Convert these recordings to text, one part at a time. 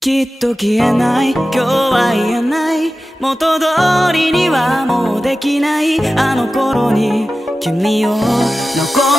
きっと消えない。今日は言えない。元通りにはもうできない。あの頃に君を残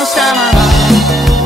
したまま。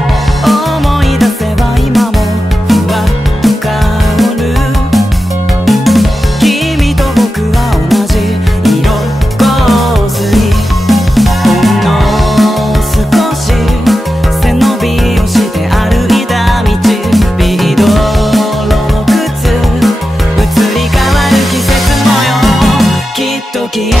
消えない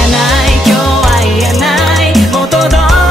今日は言えないもう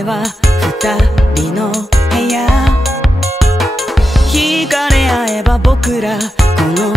れは二人の部屋。惹かれ合えば僕らこの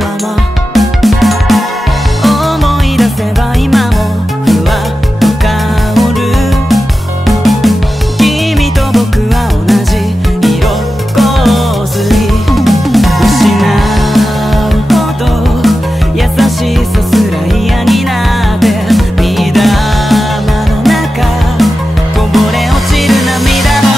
まま。思い出せば今も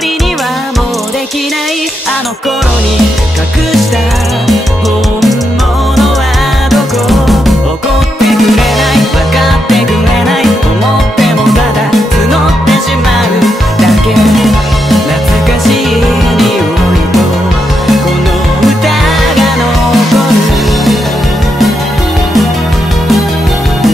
りにはもうできない。あの頃に隠れ